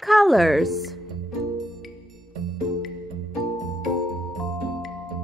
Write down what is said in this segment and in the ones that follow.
Colors.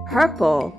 Purple.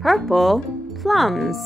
Purple plums.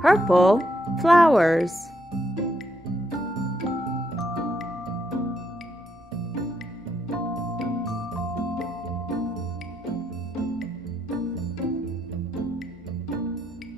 Purple flowers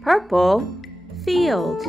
Purple field.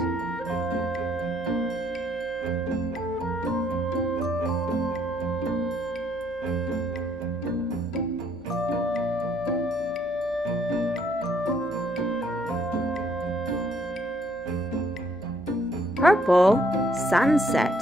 Purple sunset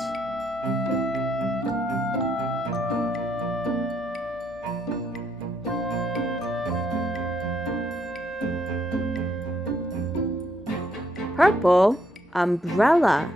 Purple umbrella.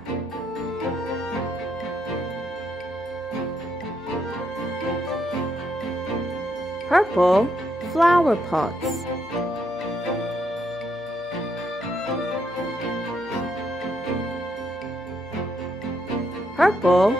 Purple flower pots. Purple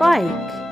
bike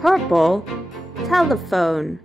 Purple telephone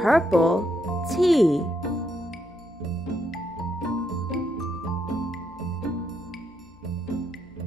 Purple tea.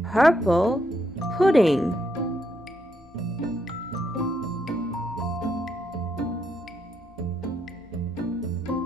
Purple pudding.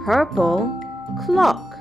Purple clock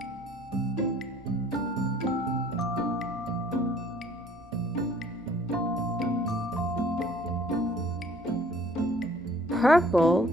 purple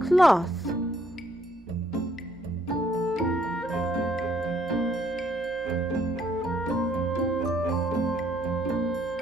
cloth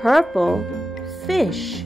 purple fish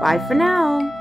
Bye for now.